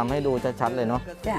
าพยายามให้ดูชัดๆเลยเนาะจ้ะ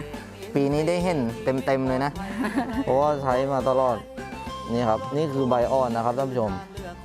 ปีนี้ได้เห็นเต็มๆเลยนะ เพราะว่าใช้มาตลอดนี่ครับ นี่คือใบอ่อนนะครับท่านผู้ชม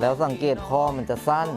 แล้วสังเกตข้อมันจะสั้น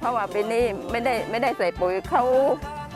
เพราะว่าปีนี้ไม่ได้ไม่ได้ใส่ปุ๋ยเขา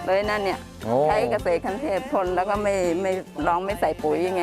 เลยนั่นเนี่ยโอ้ ใช้เกษตรคันเทพทนแล้วก็ไม่ไม่ลองไม่ใส่ปุ๋ยไง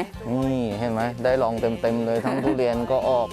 นี่เห็นไหมได้ลองเต็มๆเลยทั้งทุเรียนก็ออก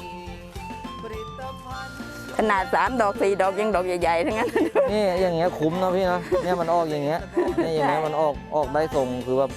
ขนาดสามดอกสี่ดอกยังดอกใหญ่ๆทั้งนั้น นี่อย่างเงี้ยคุ้มนะพี่นะเนี่ยมันออกอย่างเงี้ยเนี่ยอย่างเงี้ยมันออกออกได้ทรงคือแบบ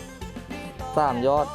สามยอด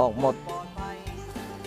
ออกหมด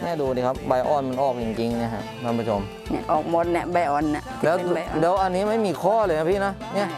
เนี่ยดูดิครับใบอ่อนมันออกจริงๆเนะฮะท่านผู้ชมเนี่ยออกหมดเนี่ยใบอ่อนเนี่ยที่แล้วเป็นใบอ่อนแล้วอันนี้ไม่มีข้อเลยนะพี่นะเนี่ย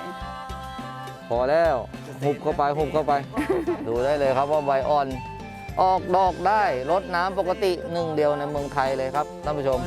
พอแล้วหุบเข้าไปหุบเข้าไป ดูได้เลยครับว่าใบอ่อน ออกดอกได้ลดน้ำปกติหนึ่งเดียวในเมืองไทยเลยครับท่านผู้ชม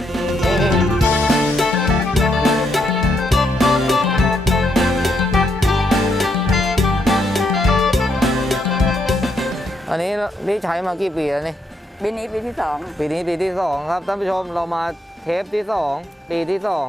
อันนี้นี่ใช้มากี่ปีแล้วนี่ปีนี้ปีที่สองปีนี้ปีที่สองครับท่านผู้ชมเรามาเทปที่สองปีที่สอง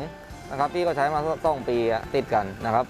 นะครับพี่ก็ใช้มาสองปีอะติดกันนะครับ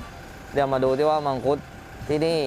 เดี๋ยวมาดูที่ว่ามังคุดที่นี่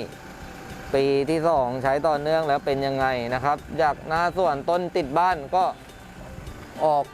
ปีที่สองใช้ต่อเนื่องแล้วเป็นยังไงนะครับจากหน้าส่วนต้นติดบ้านก็ออก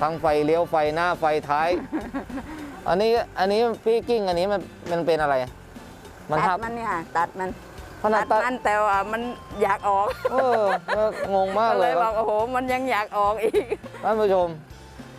ทั้งไฟเลี้ยวไฟหน้าไฟท้าย อันนี้อันนี้พี่กิ้งอันนี้มันมันเป็นอะไร มันตัหัดกมันเนี่ยตัดมัน ขนาตัดดตัดมันแต่ว่ามันอยากออกเออเอองงมากก็เลเลยยคบรัอบกโอ้โหมันยังอยากออกอีกท่านผู้ชม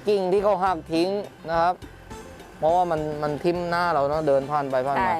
กิ่งที่เขาหักทิ้งนะครับ เพราะว่ามันมันทิ่มหน้าเราเนาะเดินผ่านไปผ่านใช่มา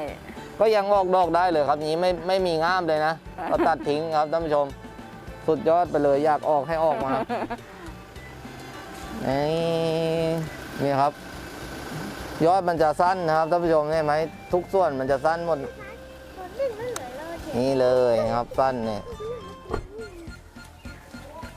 ก็ยังออกดอกได้เลยครับนี้ไม่ไม่มีง่ามเลยนะเราตัดทิ้งครับท่านผู้ชม สุดยอดไปเลยอยากออกให้ออกมานี่นี่ครับ ยอดมันจะสั้นนะครับท่านผู้ชมเห็นไหมทุกส่วนมันจะสั้นหมด นี่เลยครับสั้นเนี่ย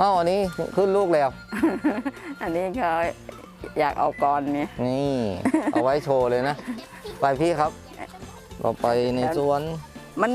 อ้าวอันนี้ขึ้นลูกแล้ว อันนี้เขาอยากออกก่อนเนี่ยนี่ เอาไว้โชว์เลยนะ ไปพี่ครับ เราไปในสวน มัน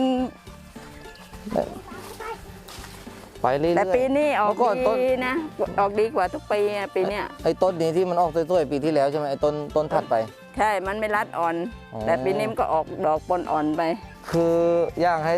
ไปเรื่อยๆแต่ปีนี้ออกเมื่อก่อนต้นดีนะ ออกดีกว่าทุกปีอะปีเนี้ยไอ้ต้นนี้ที่มันออกสวยๆปีที่แล้วใช่ไหมไอ้ต้นต้นถัดไป ใช่ มันไม่รัดอ่อนอ๋อแต่ปีนี้มันก็ออกดอกปนอ่อนไป คืออยากให้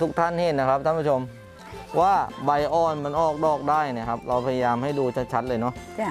ทุกท่านเห็นนะครับท่านผู้ชม ว่าใบอ่อนมันออกดอกได้เนะครับ เราพยายามให้ดูชัดๆเลยเนาะจ้ะ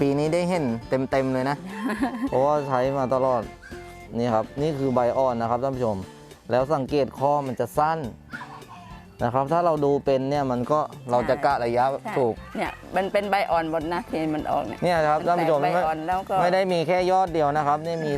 ปีนี้ได้เห็นเต็มๆเลยนะ เพราะว่าใช้มาตลอดนี่ครับ นี่คือใบอ่อนนะครับท่านผู้ชม แล้วสังเกตข้อมันจะสั้น นะครับ ถ้าเราดูเป็นเนี่ยมันก็เราจะกะระยะใช่ถูก เนี่ยมันเป็นใบอ่อนหมดนะที่มันออกเนี่ยเนี่ยครับท่านผู้ชมแตกใบไม่อ่อนแล้วก็ไม่ได้มีแค่ยอดเดียวนะครับนี่มี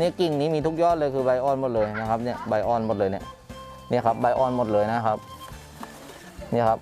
นี่กิ่งนี้มีทุกยอดเลยคือใบอ่อนหมดเลยนะครับเนี่ยใบอ่อนหมดเลยเนี่ยเนี่ยครับใบอ่อนหมดเลยนะครับเนี่ยครับ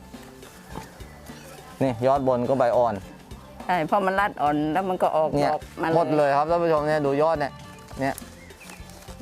นี่ยอดบนก็ใบอ่อนใช่เพราะมันรัดอ่อนแล้วมันก็ออกเนี่ดยอกมาหมดเลยครับท่านผู้ชมเนี่ยดูยอดเนี่ยเนี่ย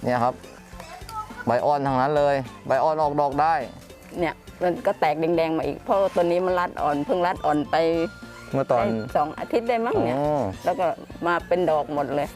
เนี่ยครับ ใบอ่อนทั้งนั้นเลย ใบอ่อนออกดอกได้ เนี่ยมันก็แตกแดงๆมาอีกเพราะตัวนี้มันรัดอ่อนเพิ่งรัดอ่อนไปเมื่อตอนได้สองอาทิตย์ได้มั้งอ๋เนี่ยอแล้วก็มาเป็นดอกหมดเลย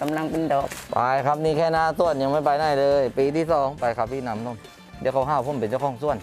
กำลังเป็นดอก ไปครับนี่แค่หน้าส่วนยังไม่ไปไหนเลย ปีที่สองไปครับพี่นำนมเดี๋ยวเขาห้าผมเป็นเจ้าของส่วน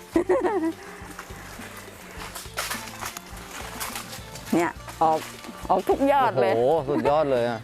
เนี่ยออกออกทุกยอดเลย โอ้โหสุดยอดเลยอะ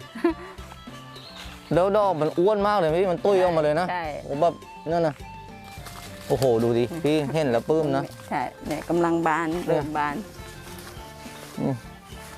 แล้วดอกมันอ้วนมากเลยพี่มันตุ้ยออกมาเลยนะใช่โอ้แบบนั่นนะ โอ้โห ดูดิ พี่เห็นแล้วปลื้มนะ ใช่เนี่ยกำลังบานเนี่เริ่ยมบาน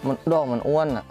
มันดอกมันอ้วนอะ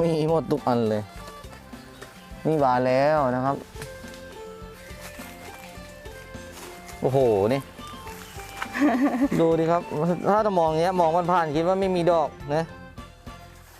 มีหมดทุกอันเลย นี่บานแล้วนะครับ โอ้โห นี่ ดูดิครับ ถ้าจะมองอย่างเงี้ย มองมันผ่านๆคิดว่าไม่มีดอกนะ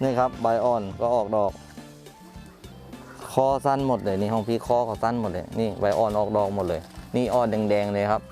นี่ครับ ใบอ่อนก็ออกดอก คอสั้นหมดเลยนี่ของพี่คอเขาสั้นหมดเลยนี่ใบอ่อนออกดอกหมดเลย นี่อ่อนแดงๆเลยครับ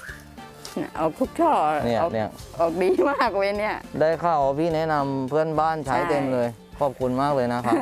เนี่ยออกทุกช่อเนี่ยออกเนี่ยออกดีมากเลยเนี่ย ได้ข่าวว่าพี่แนะนำเพื่อนบ้านใช้ใช่เต็มเลย ขอบคุณมากเลยนะครับ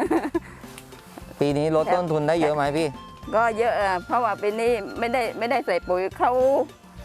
ปีนี้ลดต้นทุนได้เยอะไหมพี่ ก็เยอะอะเพราะว่าปีนี้ไม่ได้ไม่ได้ใส่ปุ๋ยเขา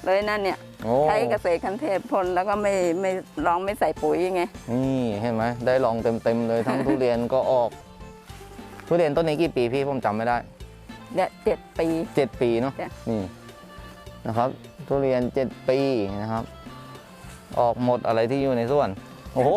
เลยนั่นเนี่ยโอ้ใช้เกษตรคันเทพทนแล้วก็ไม่ไม่ลองไม่ใส่ปุ๋ยไงนี่เห็นไหมได้ลองเต็มๆเลยทั้งทุเรียนก็ออก ทุเรียนต้นนี้กี่ปีพี่ผมจำไม่ได้ เนี่ยเจ็ดปี เจ็ดปีเนาะจ้ะ นี่นะครับ ทุเรียนเจ็ดปีนะครับ ออกหมดอะไรที่อยู่ในส่วน โอ้โห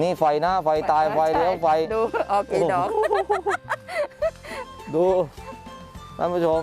นี่ไฟหน้าไฟตายไฟเลี้ยวไฟ ดูออกกี่ดอก ดูท่านผู้ชม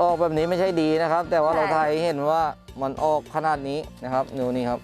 ออกแบบนี้ไม่ใช่ดีนะครับ แต่ว่าใช่ เราไทยเห็นว่ามันออกขนาดนี้นะครับนูนี่ครับ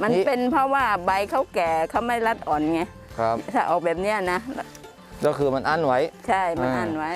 มันนี่ เป็นเพราะว่าใบเขาแก่เขาไม่รัดอ่อนไง ครับ ถ้าออกแบบเนี้ยนะก็คือมันอั้นไว้ ใช่มันอ่า อันไว้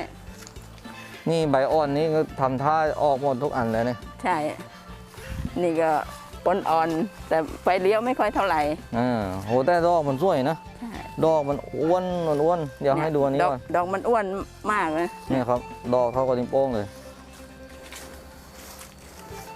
นี่ใบอ่อนนี่ก็ทำท่าออกหมดทุกอันเลยเนี่ยใช่ นี่ก็ปนอ่อน แต่ไฟเลี้ยวไม่ค่อยเท่าไหร่อ่าโหแต่ดอกมันสวยนะ ใช่ดอกมันอ้วนอ้วนเดี๋ยวให้ดูอันนี้ดอกก่อนดอกมันอ้วนมากเลยเนี่ยครับ ดอกเท่ากับนิ้วโป้งเลย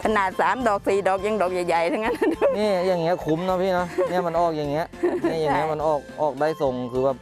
ขนาดสามดอกสี่ดอกยังดอกใหญ่ๆทั้งนั้นนี่อย่างเงี้ยคุ้มนะพี่นะเนี่ยมันออกอย่างเงี้ยเนี่ยอย่างเงี้ยใช่มันออกออกได้ทรงคือแบบ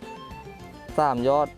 สามยอด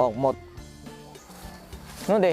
ออกหมดนู่นดิ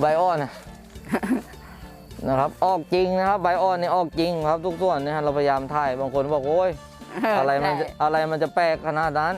ใบอ่อนนะนะครับ ออกจริงนะครับใบอ่อนนี่ออกจริงครับ ทุกส่วนนะฮะเราพยายามถ่ายบางคนบอกโอ้ยอะไรมันจะใช่อะไรมันจะแปลกขนาดนั้น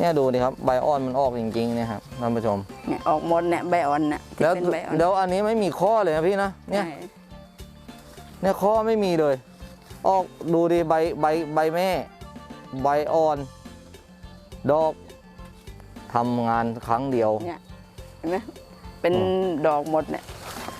เนี่ยดูดิครับใบอ่อนมันออกจริงๆเนี่ยครับท่านผู้ชมเนี่ยออกหมดเนี่ยใบอ่อนน่ะที่แล้วเป็นใบอ่อนแล้วอันนี้ไม่มีข้อเลยนะพี่นะเนี่ยใช่เนี่ยข้อไม่มีเลย ออกดูดิใบใบใบแม่ ใบอ่อน ดอกทำงานครั้งเดียว เนี่ยเห็นไหมเป็นอ๋ดอกหมดเนี่ย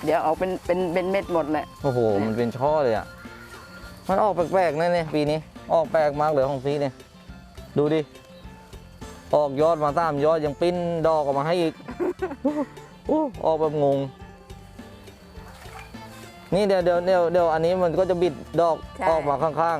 เดี๋ยวออกเป็นเป็นเป็นเม็ดหมดแหละ โอ้โห เนี่ย มันเป็นช่อเลยอะ มันออกแปลกๆนะเนี่ยปีนี้ ออกแปลกมากเลยของพี่เนี่ย ดูดิ ออกยอดมาสามยอดยังปิ้นดอกออกมาให้อีกโอ้ออกแบบงง นี่เดี๋ยวเดี๋ยวเดี๋ยวเดี๋ยวอันนี้มันก็จะบิดดอกออกมาข้าง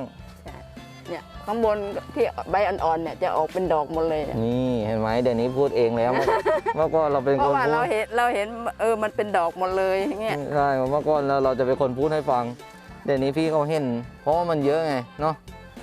เนี่ยข้างบนที่ใบอ่อนๆเนี่ยจะออกเป็นดอกหมดเลยเนี่ยๆ นี่เห็นไหมเดี๋ยวนี้พูดเองแล้วเมื่อก่อนเราเป็นเพคนราะว่าพูเราดเห็นเราเห็นเออมันเป็นดอกหมดเลยอย่างเงี้ยใช่เมื่อก่อนเราเราจะเป็นคนพูดให้ฟัง เดี๋ยวนี้พี่เขาเห็น เพราะว่ามันเยอะไงเนาะ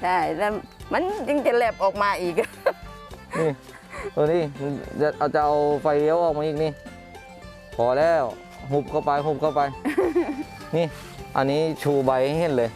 ใช่แล้วมันยังจะแลบออกมาอีก นี่ตัวนี้จะเอาจะเอาไฟเลี้ยวออกมาอีกนี่พอแล้วหุบเข้าไปหุบเข้าไป นี่ อันนี้ชูใบให้เห็นเลย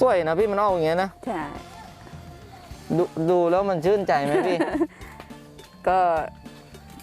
สวยนะพี่มันออกอย่างเงี้ยนะใช่ดูดูแล้วมันชื่นใจไหมพี่ ก็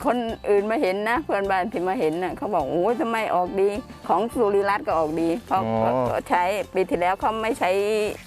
คนอื่นมาเห็นนะ เพื่อนบ้านที่มาเห็นน่ะเขาบอกโอ้ยทำไมออกดี ของสุริรัตน์ก็ออกดี เพราะอ๋อก็ใช้ปีที่แล้วเขาไม่ใช้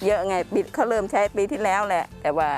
เยอะไงปีเขาเริ่มใช้ปีที่แล้วแหละ แต่ว่า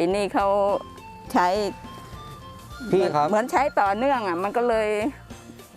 ปีนี้เขาใช้พี่ครับ เหมือนใช้ต่อเนื่องอะ มันก็เลย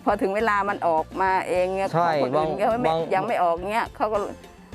พอถึงเวลามันออกมาเองเนี่ยใช่ของคนอื่นบางเขาไม่บาง ยังไม่ออกเงี้ยเขาก็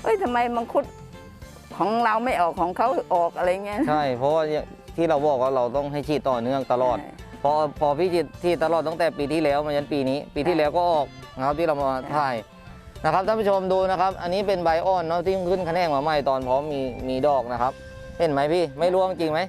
เอ้ยทำไมมังคุดของเราไม่ออกของเขาออกอะไรเงี้ยใช่ เพราะว่าที่เราบอกว่าเราต้องให้ฉีดต่อเนื่องตลอด พอพอพี่ฉีดที่ตลอดตั้งแต่ปีที่แล้วมายันปีนี้ ปีที่แล้วก็ออกนะครับที่เรามาถ่ายนะครับท่านผู้ชมดูนะครับ อันนี้เป็นใบอ่อนเนาะที่ขึ้นคะแนนมาใหม่ตอนพร้อมมีมีดอกนะครับ เห็นไหมพี่ไม่ร่วงจริงไหม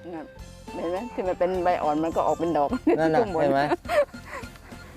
เห็นไหมที่มันเป็นใบอ่อนมันก็ออกเป็นดอกนั่นน่ะข้างบเห็นไหม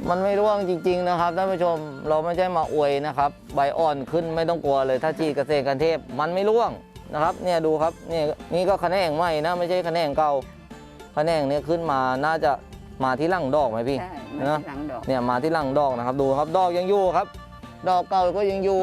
มันไม่ร่วงจริง ๆ นะครับท่านผู้ชมเราไม่ใช่มาอวยนะครับ ใบอ่อนขึ้นไม่ต้องกลัวเลยถ้าฉีดเกษตรกันเทพมันไม่ร่วงนะครับ เนี่ยดูครับเนี่ยนี่ก็คะแนนใหม่นะไม่ใช่คะแนนเก่าคะแนนเนี่ยขึ้นมาน่าจะมาที่หลังดอกไหมพี่ใช่มันเนอะหลังดอกเนี่ยมาที่หลังดอกนะครับดูครับดอกยังอยู่ครับ ดอกเก่าก็ยังอยู่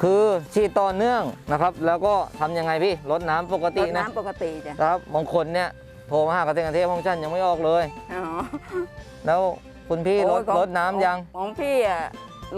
คือฉีดต่อเนื่องนะครับ แล้วก็ทำยังไงพี่ลดน้ำปกรติดนะน้ำปกติจ้ะครับบางคนเนี่ยโทรมาหาเกษตรกรเทพของฉันยังไม่ออกเลย อ๋อ แล้วคุณพี่ลโอ้ดยของ ลดน้ำยัง ของของพี่อะ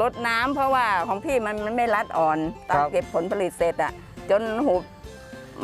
ลดน้ำเพราะว่าของพี่มันมันไม่รัดอ่อนตอคนรับ เก็บผลผลิตเสร็จอะจนหู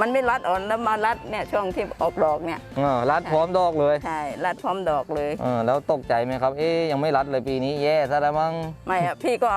มันไม่รัดอ่อนแล้วมารัดเนี่ยช่วงที่ออกดอกเนี่ยเออรัดพร้อมดอกเลยใช่รัดพร้อมดอกเลยเออแล้วตกใจไหมครับ เอ๊ยยังไม่รัดเลยปีนี้แย่ซะแล้วมั้ง ไม่อะพี่ก็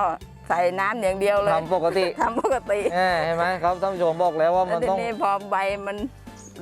ใส่น้ำอย่างเดียวเลยทำปกติทำปกติแหมเห็นไหมครับท่านผู้ชมบอกแล้วว่าแล้มัวนทีต้องนี้พอใบมัน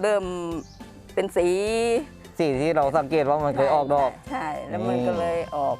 เริ่มเป็นสีสีที่เราสังเกตว่ามันเคยออกดอก ใช่แล้วมันนี่ก็เลยออก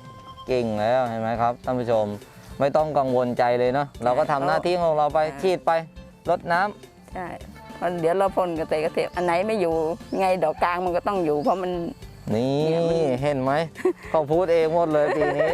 เก่งแล้วเห็นไหมครับท่านผู้ชมไม่ต้องกังวลใจเลยเนาะเราก็ทำหน้าที่ของเราไปใช่ ฉีดไปรดน้ำใช่เพราะเดี๋ยวเราพ่นกระเตะกระเตะอันไหนไม่อยู่ไงดอกกลางมันก็ต้องอยู่ เพราะมัน นี่เนี่ยมันเห็นไหมเขาพูดเองหมดเลยปีนี้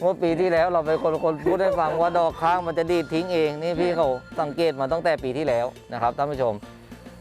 เมื่อปีที่แล้วเราเป็นคนคนพูดให้ฟังว่าดอกค้างมันจะดีดทิ้งเองนี่พี่เขาสังเกตมาตั้งแต่ปีที่แล้วนะครับท่านผู้ชม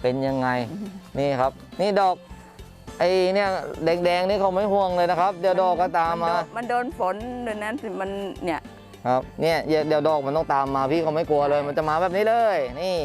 เป็นยังไงนี่ครับ นี่ดอกไอ้เนี่ยแดงๆนี่เขาไม่ห่วงเลยนะครับ เดี๋ยวดอกก็ตามมานโดนมันโดนฝนด้วยนั้นสิมันเนี่ยครับเนี่ยเดี๋ยวเดี๋ยวดอกมันต้องตามมาพี่เขาไม่กลัวเลยใช่มันจะมาแบบนี้เลย นี่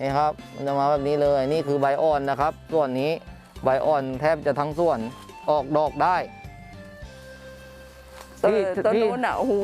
นี่ครับ มันจะมาแบบนี้เลยนี่คือใบอ่อนนะครับส่วนนี้ ใบอ่อนแทบจะทั้งส่วนออกดอกได้ ต้นพี่ต้นพี่ นู้นอะโอ้โห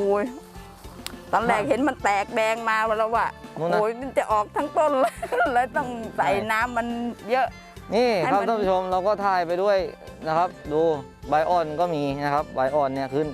ตอนแรกครับเห็นมันแตกแดงมาแล้วว่านู่นนะโอ้ยมันจะออกทั้งต้นเลยเลยต้องใส่น้ำมันเยอะ นี่ให้ครับมัน ท่านผู้ชมเราก็ถ่ายไปด้วยนะครับ ดูใบอ่อนก็มีนะครับ ใบอ่อนเนี่ยขึ้น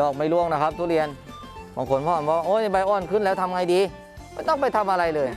ดอกไม่ร่วงนะครับ ทุเรียนบางคนพ่อบอกว่าโอ้ยใบอ่อนขึ้นแล้วทำไงดี ไม่ต้องไปทำอะไรเลย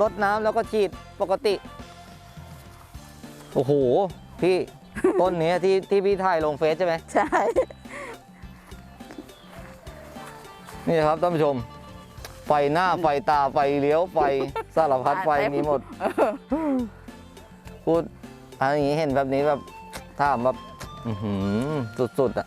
รดน้ำแล้วก็ฉีดปกติ โอ้โห พี่ต้นเนี้ยที่ที่พี่ถ่ายลงเฟซใช่ไหมใช่ นี่ครับท่านผู้ชม ไฟหน้าไฟตาไฟเลี้ยวไฟสารพัดไฟมีหมดพูดอันนี้เห็นแบบนี้แบบถ้ามแบบอื้อหือสุดๆอะ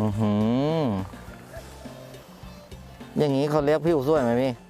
อือหืออย่างนี้เขาเรียกผิวสวยไหมพี่อั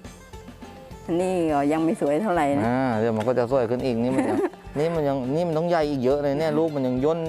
นนี่ก็ยังไม่สวยเท่าไหร่นะอ่าเดี๋ยวมันก็จะสวยขึ้นอีกนี่มันยัง นี่มันยังนี่มันต้องใหญ่อีกเยอะเลยเนี่ยลูกมันยังย่น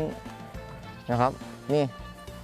นะครับ นี่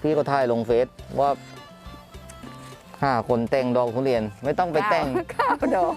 พี่ก็ถ่ายลงเฟซว่าห้าคนแต่งดอกทุเรียนไม่ต้องไปแต่งข้าวดอก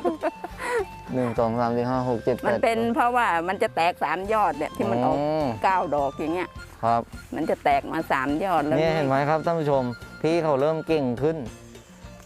หนึ่งสองสามสี่ห้าหกเจ็ดแปมันดเป็นเพราะว่ามันจะแตกสามยอดเนี่ยที่มันออกมเก้าดอกอย่างเงี้ยครับ มันจะแตกมาสามยอดแล้วเนี่ยเห็นไหมครับท่านผู้ชม พี่เขาเริ่มเก่งขึ้น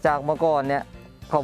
จากเมื่อก่อนเนี่ยเขา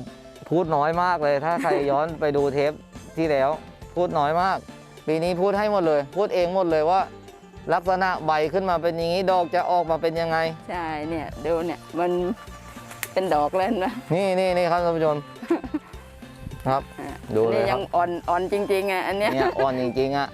พูดน้อยมากเลย ถ้าใครย้อนไปดูเทปที่แล้ว พูดน้อยมาก ปีนี้พูดให้หมดเลย พูดเองหมดเลยว่า ลักษณะใบขึ้นมาเป็นอย่างนี้ดอกจะออกมาเป็นยังไง ใช่เนี่ยดูเนี่ยมันเป็นดอกแล้วเห็นไหมนี่นี่นี่ครับท่านผู้ชมครับดูเลยนี่คยัรับงอ่อนอ่อนจริงๆอะอันเนี้ยเนี่ยอ่อนจริงๆอะ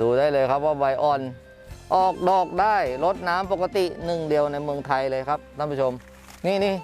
ดูได้เลยครับว่าใบอ่อน ออกดอกได้ลดน้ำปกติหนึ่งเดียวในเมืองไทยเลยครับท่านผู้ชม นี่นี่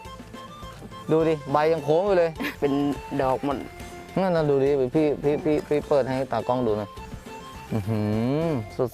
ดูดิใบยังโค้งอยู่เลย เป็นดอกหมดนั่นนะดูดิพี่พี่พี่พี่เปิดให้ตากล้องดูหนะอื้อหือ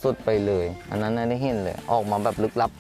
สุดๆไปเลย อันนั้นน่ะได้เห็นเลย ออกมาแบบลึกลับ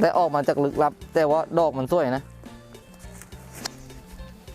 แต่ออกมาจากลึกลับ แต่ว่าดอกมันสวยนะ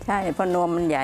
ใช่เพราะนวมมันใหญ่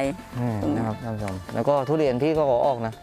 นี่นะครับท่านผู้ชมแล้วก็ทุเรียนพี่ก็ออกนะ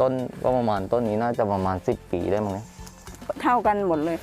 ต้นก็ประมาณต้นนี้น่าจะประมาณสิบปีได้มั้งเนี่ยเท่ากันหมดเลย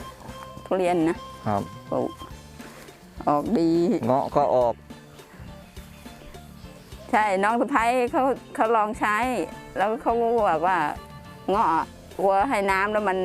ทุเรียนนะครับปลูก ออกดี เงาะก็ออก ใช่น้องสะพ้ายเขาเขาลองใช้ แล้วเขาบอกว่าเงาะกลัวให้น้ำแล้วมัน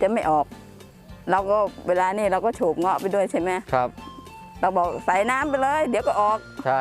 จะไม่ออก เราก็เวลานี่เราก็โฉบเงาะไปด้วยใช่ไหมครับ เราบอกใส่น้ำไปเลย เดี๋ยวก็ออก ใช่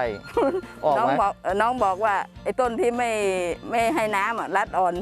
ออกน้องไหมบอกเอ่อน้องบอกว่าไอ้ต้นที่ไม่ไม่ให้น้ำอะรัดอ่อน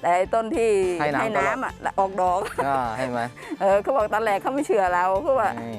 แต่ไอ้ต้นที่ให้น้ำตลอดอะออกดอก อ่าเห็นไหมเออเขาบอกตอนแรกเขาไม่เชื่อเราเขาว่า นี่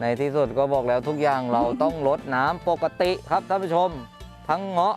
ในที่สุดก็บอกแล้วทุกอย่างเราต้องลดน้ำปกติครับท่านผู้ชม ทั้งเงาะ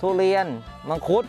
ทุเรียน มังคุด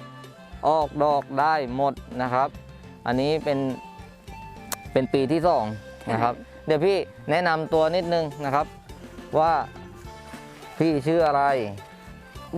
ออกดอกได้หมดนะครับ อันนี้เป็นเป็นปีที่สองนะครับ เดี๋ยวพี่แนะนำตัวนิดนึงนะครับ ว่าพี่ชื่ออะไร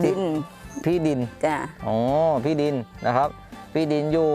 ดินพี่ดิน จ้ะ อ๋อ พี่ดินนะครับ พี่ดินอยู่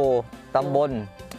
ตำบล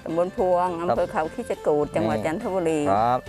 ตำบลพวงอำเภอเขาขี้จะกูดจังหวัดนี่จันทบุรีครับ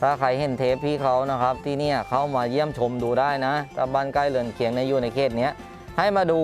ถ้าใครเห็นเทปพี่เขานะครับ ที่เนี่ยเข้ามาเยี่ยมชมดูได้นะถ้าบ้านใกล้เรือนเคียงในยอยู่ในเขตเนี้ยให้มาดู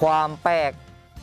ความแปลก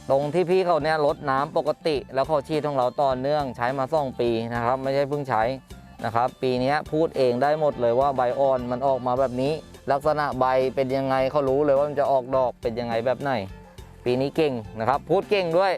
ตรงที่พี่เขาเนี่ยลดน้ำปกติ แล้วเขาฉีดของเราต่อเนื่องใช้มาสองปีนะครับ ไม่ใช่เพิ่งใช้นะครับ ปีเนี้ยพูดเองได้หมดเลยว่าใบอ่อนมันออกมาแบบนี้ ลักษณะใบเป็นยังไงเขารู้เลยว่ามันจะออกดอกเป็นยังไงแบบไหน ปีนี้เก่งนะครับ พูดเก่งด้วย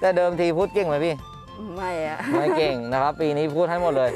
แต่เดิมทีพูดเก่งไหมพี่ ไม่อะไม่เก่งนะครับ ปีนี้พูดให้หมดเลย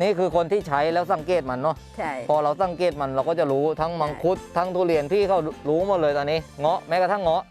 นี่คือคนที่ใช้แล้วสังเกตมันเนาะใช่พอเราสังเกตมันเราก็จะรู้ทั้งมังคุดทั้งทุเรียนพี่เขารู้หมดเลยตอนนี้เงาะแม้กระทั่งเงาะ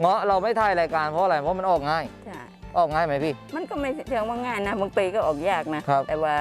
เงาะเราไม่ถ่ายรายการเพราะอะไรเพราะมันออกง่ายใช่ออกง่ายไหมพี่ มันก็ไม่เชิงว่าง่ายนะบางปีก็ออกยากนะครับแต่ว่า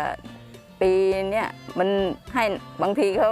ปีเนี้ยมันให้บางทีเขา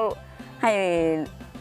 ให้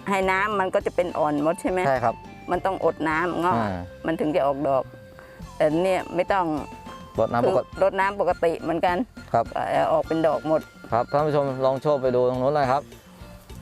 ให้น้ำมันก็จะเป็นอ่อนหมดใช่ไหมใช่ครับ มันต้องอดน้ำเงาะอ่า มันถึงจะออกดอก แต่เนี่ยไม่ต้องรดน้ำปคือกติรดน้ำปกติเหมือนกันครับก็ออกเป็นดอกหมด ครับท่านผู้ชมลองโชว์ไปดูตรงนู้นเลยครับ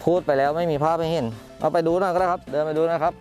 พูดไปแล้วไม่มีภาพให้เห็นเอาไปดูหน่อยก็ได้ครับ เดินไปดูนะครับ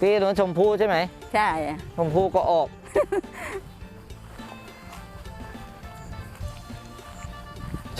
พี่นู้นชมพู่ใช่ไหมใช่อะชมพู่ก็ออก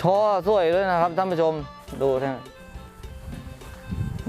ช่อสวยด้วยนะครับท่านผู้ชมดูท่า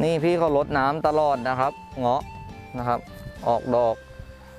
นนี่พี่เขาลดน้ำตลอดนะครับ เงาะนะครับ ออกดอก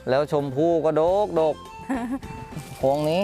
แล้วชมพู่ก็โดกดกพวงนี้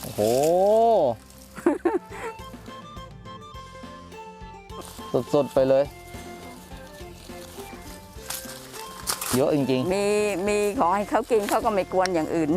โอ้โห สุดๆไปเลย เยอะจริงมีมีของให้เขากินเขาก็ไม่กวนอย่างอื่น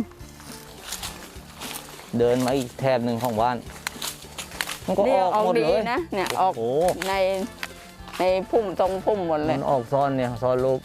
เดินมาอีกแถบหนึ่งของบ้านมันก็นี่ออกออกหมดดีเลยนะเนี่ยออกโอ้ใน ในพุ่มตรงพุ่มหมดเลมัยนออกซ้อนเนี่ยซ้อนลูก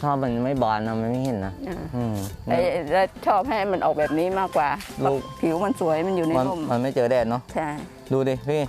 ถ้ามันไม่บานนะมันไม่เห็นนะอ่าอืมไอ้แล้วชอบให้มันออกแบบนี้มากกว่า ลูกผิวมันสวยมันอยู่ในมันร่มมันไม่เจอแดดเนาะใช่ดูดิพี่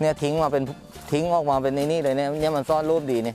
เนี่ยทิ้งมาเป็นทิ้งออกมาเป็นในนี่เลยเนี่ยเนี่ยมันซ่อนรูปดีนี่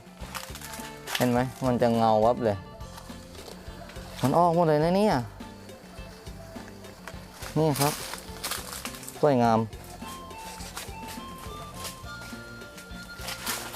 เห็นไหมมันจะเงาวับเลย มันออกหมดเลยนะเนี่ยนี่ครับสวยงาม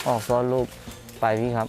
ออกซ้อนรูปไปพี่ครับ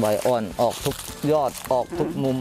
ใบอ่อนออกทุกยอดออกทุกมุม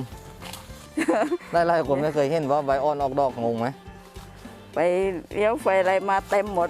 ได้หลายคนไม่เคยเห็นว่าใบอ่อนออกดอกงงไหมไปเลี้ยวไฟอะไรมาเต็มหมด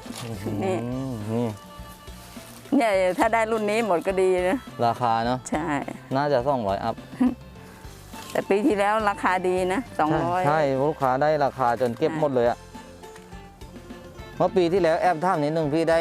นี่อืมนี่ เนี่ยถ้าได้รุ่นนี้หมดก็ดีนะ ราคาเนาะ ใช่ น่าจะสองร้อยอัพ แต่ปีที่แล้วราคาดีนะสองร้อยใช่ ลูกค้าได้ราคาจนเก็บใช่หมดเลยอะเมื่อปีที่แล้วแอบท่ามนิดนึงพี่ได้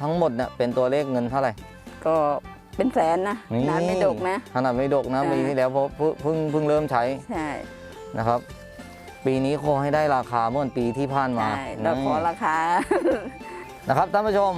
ทั้งหมดเนี่ยเป็นตัวเลขเงินเท่าไหร่ ก็เป็นแสนนะนานไม่ดกนะ ขนาดไม่ดกนะใช่ปีที่แล้วเพราะเพิ่งเพิ่งเพิ่งเริ่มใช้ใช่นะครับ ปีนี้ขอให้ได้ราคาเมื่อปีที่ผ่านมาใช่เราขอราคานะครับท่านผู้ชม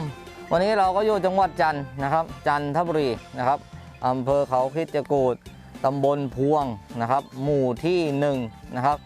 วันนี้เราก็อยู่จังหวัดจันทร์นะครับ จันทบุรีนะครับอำเภอเขาคิดจกูดตำบลพวงนะครับ หมู่ที่หนึ่งนะครับ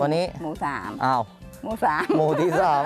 วันนี้หมูสามอ้าวหมูสามหมู่ที่สาม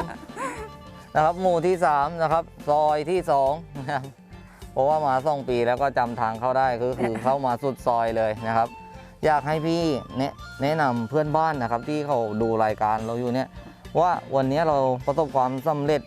นะครับหมู่ที่สามนะครับซอยที่สองนะครับเพราะว่ามาสองปีแล้วก็จำทางเข้าได้คือคือเข้ามาสุดซอยเลยนะครับ อยากให้พี่แนะแนะนำเพื่อนบ้านนะครับ ที่เขาดูรายการเราอยู่เนี่ยว่าวันนี้เราประสบความสำเร็จ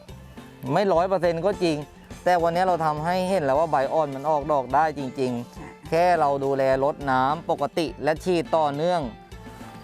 ไม่ร้อยเปอร์เซ็นต์ก็จริง แต่วันนี้เราทำให้เห็นแล้วว่าใบอ่อนมันออกดอกได้จริง ๆ แค่เราดูแลรดน้ำปกติและฉีดต่อเนื่อง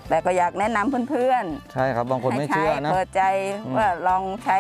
แต่ก็อยากแนะนำเพื่อนใช่ครับบางคนๆไม่ให้ใช้เชื่อนะเปิดใจอืมว่าลองใช้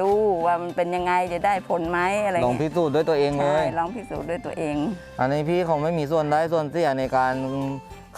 ดูว่ามันเป็นยังไงจะได้ผลไหมอะไรลองพิเงี้ยสูจน์ด้วยตัวเองเลใช่ย ลองพิสูจน์ด้วยตัวเอง อันนี้พี่เขาไม่มีส่วนได้ส่วนเสียในการ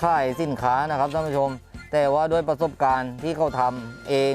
ขายสินค้านะครับท่านผู้ชม แต่ว่าด้วยประสบการณ์ที่เขาทำเอง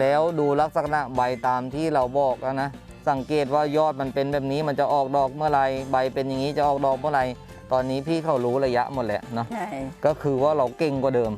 แล้วดูลักษณะใบตามที่เราบอกแล้วนะ สังเกตว่ายอดมันเป็นแบบนี้มันจะออกดอกเมื่อไหรใบเป็นอย่างนี้จะออกดอกเมื่อไหรตอนนี้พี่เขารู้ระยะหมดแหละเนาะใช่ก็คือว่าเราเก่งกว่าเดิม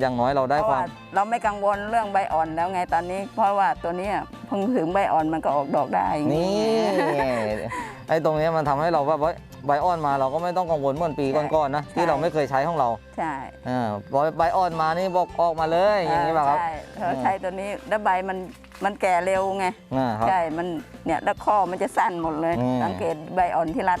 อย่างน้อยเราเพได้ราะควาว่าม เราไม่กังวลเรื่องใบอ่อนแล้วไงตอนนี้ เพราะว่าตัวเนี้ยเพิ่ งถึงใบอ่อนมันก็ออกดอกได้อย่างนี่เงี้ยไอ้ตรงเนี้ยมันทำให้เราแบบว่าใบอ่อนมาเราก็ไม่ต้องกังวลเหมือนปีใช่ก่อนๆนะที่ใช่เราไม่เคยใช้ของเราใช่อ่าพอใบอ่อนมานี่บอกออกมาเลยอย่างนี้ป่ะครับ ใช่เราใช้ตัวนี้แล้วใบมันมันแก่เร็วไง อ่าครับ ใช่ มันเนี่ยแล้วข้อมันจะสั้นหมดเลย อืมสังเกตใบอ่อนที่รัด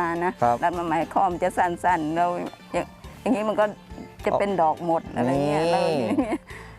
มานะครับ รัดมาใหม่ข้อมันจะสั้นๆเราอย่างอย่างนี้มันก็จะเป็นดอกหมดอะไรเงี้ยนี่เราเ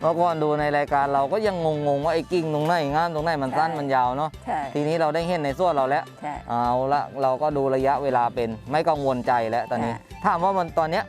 มื่อก่อนดูในรายการเราก็ยังงงๆว่าไอ้กิ่งตรงไหนงามตรงไหนมันสั้นใช่มันยาวเนาะใช่ทีนี้เราได้เห็นในส่วนเราแล้วใช่เอาละเราก็ดูระยะเวลาเป็นไม่กังวลใจแล้วตอนนี้ใช่ถามว่ามันตอนเนี้ย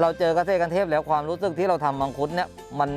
เราเจอเกษตรกันเทพแล้วความรู้สึกที่เราทำมังคุดเนี่ยมัน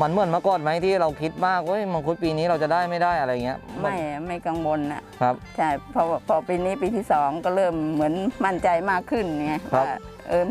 มันเหมือนเมื่อก่อนไหมที่เราคิดมากเว้ยมังคุดปีนี้เราจะได้ไม่ได้อะไรเงี้ยไม่ไม่กังวลอะครับใช่เพราะว่าพอปีนี้ปีที่สองก็เริ่มเหมือนมั่นใจมากขึ้นไงครับว่าเออ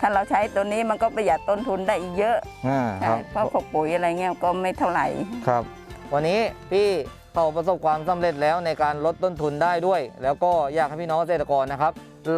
ถ้าเราใช้ตัวนี้มันก็ประหยัดต้นทุนได้อีกเยอะอ่าคใช่รับเพราะพวกปุ๋ยอะไรเงี้ยก็ไม่เท่าไหร่ ครับ วันนี้พี่เขาประสบความสำเร็จแล้วในการลดต้นทุนได้ด้วย แล้วก็อยากให้พี่น้องเกษตรกรนะครับ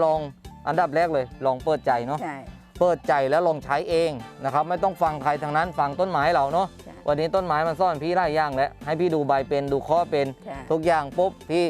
ลองอันดับแรกเลย ลองเปิดใจเนาะ ใช่ เปิดใจแล้วลองใช้เองนะครับ ไม่ต้องฟังใครทางนั้นฟังต้นไม้เราเนาะใช่วันนี้ต้นไม้มันซ่อนพี่ไล่อย่างแล้วให้พี่ดูใบเป็นดูข้อเป็น ใช่ ทุกอย่างปุ๊บพี่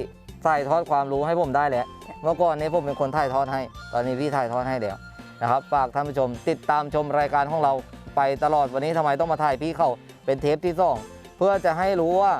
ถ่ายทอดความรู้ให้ผมได้แล้วใช่เมื่อก่อนนี้ผมเป็นคนถ่ายทอดให้ ตอนนี้พี่ถ่ายทอดให้แล้ว นะครับฝากท่านผู้ชม ติดตามชมรายการของเราไปตลอดวันนี้ทำไมต้องมาถ่ายพี่เขาเป็นเทปที่สองเพื่อจะให้รู้ว่า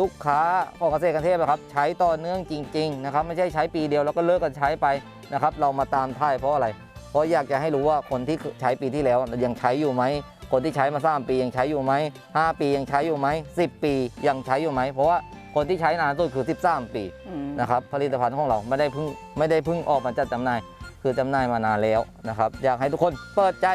ลูกค้าของเกษตรกันเทพนะครับ ใช้ต่อเนื่องจริง ๆ นะครับ ไม่ใช่ใช้ปีเดียวแล้วก็เลิกกันใช้ไปนะครับ เรามาตามถ่ายเพราะอะไร เพราะอยากจะให้รู้ว่าคนที่ใช้ปีที่แล้วยังใช้อยู่ไหมคนที่ใช้มาสามปียังใช้อยู่ไหมห้าปียังใช้อยู่ไหมสิบปียังใช้อยู่ไหมเพราะว่าคนที่ใช้นานสุดคือ 13 ปีอืมนะครับผลิตภัณฑ์ของเราไม่ได้เพิ่งไม่ได้เพิ่งออกมาจัดจำหน่าย คือจำหน่ายมานานแล้วนะครับ อยากให้ทุกคนเปิดใจ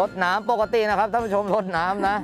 ลดน้ำปกตินะครับท่านผู้ชมลดน้ำนะ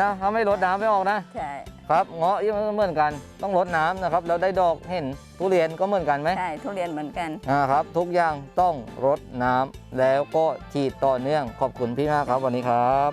นะถ้าไม่ลดน้ำไม่ออกนะใช่ครับเงาะยังเหมือนกันต้องลดน้ำนะครับแล้วได้ดอกเห็นทุเรียนก็เหมือนกันไหมใช่ทุเรียนเหมือนกันนะครับ ทุกอย่างต้องรดน้ำแล้วก็ฉีดต่อเนื่องขอบคุณพี่มากครับวันนี้ครับ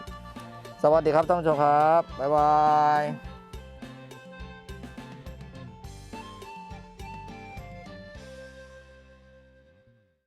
สวัสดีครับท่านผู้ชมครับบ๊ายบาย